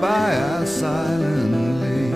by us silently.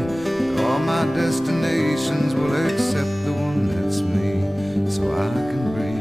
All my destinations will accept the one that's me, so I can breathe.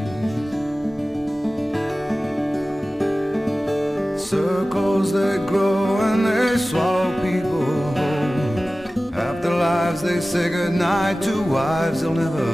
Circles they grow and they swallow people whole. After lives they say goodnight to wives they'll never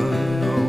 know.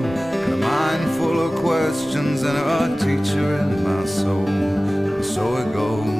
And a mind full of questions and a teacher in my soul. And so it goes.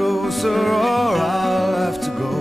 Closer or I'll have to go.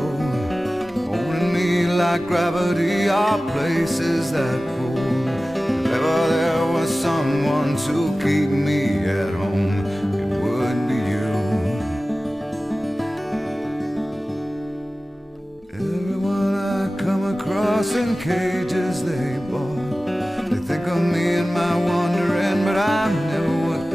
Holding me like gravity are places that pull. If ever there was someone to keep me at home, it would be you. Everyone I come across in cages. They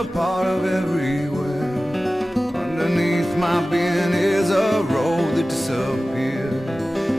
Feel part of everywhere. Underneath my being is a road that disappeared.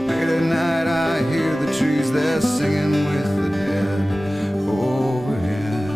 Late at night, I hear the trees, they're singing with the dead overhead.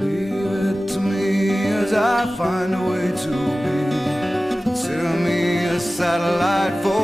Leave it to me as I find a way to be. Consider me a satellite forever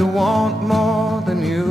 to want more than you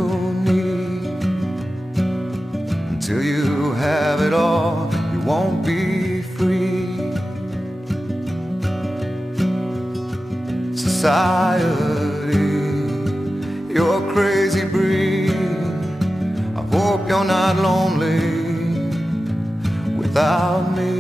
need. Until you have it all, you won't be free. Society, you're crazy breed. I hope you're not lonely without me.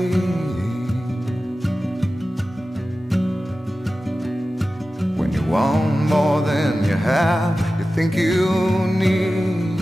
When you want more than you have, you think you need.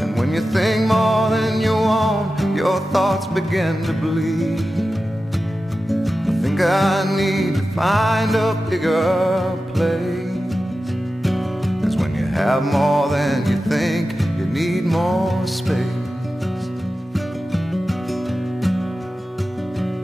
And when you think more than you want, your thoughts begin to bleed. I think I need to find a bigger place. Cause when you have more than you think, you need more space.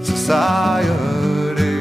Society,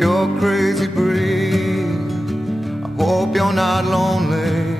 you're crazy breed. Hope you're not lonely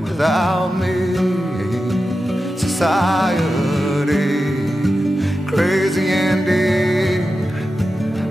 without me. Society, crazy indeed.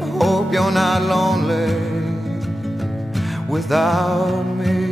I hope you're not lonely without me.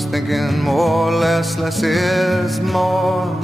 Those thinking more, less, less is more.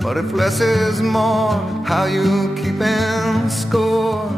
But if less is more, how you keeping score?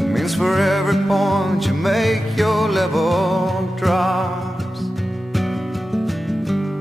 It means for every point you make, your level drops.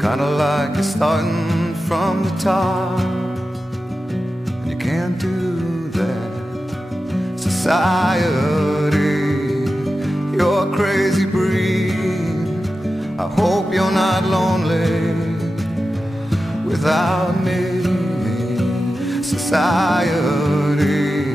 Kinda like you're starting from the top. And you can't do that. Society you're crazy. I hope you're not lonely without me. Society,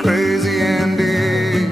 crazy indeed.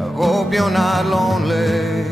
I hope you're not lonely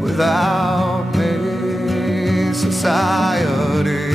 without me. Society,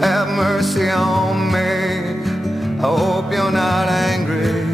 have mercy on me. I hope you're not angry.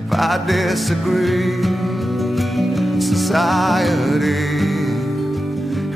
If I disagree. Society,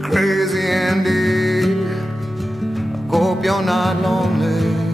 crazy indeed. I hope you're not lonely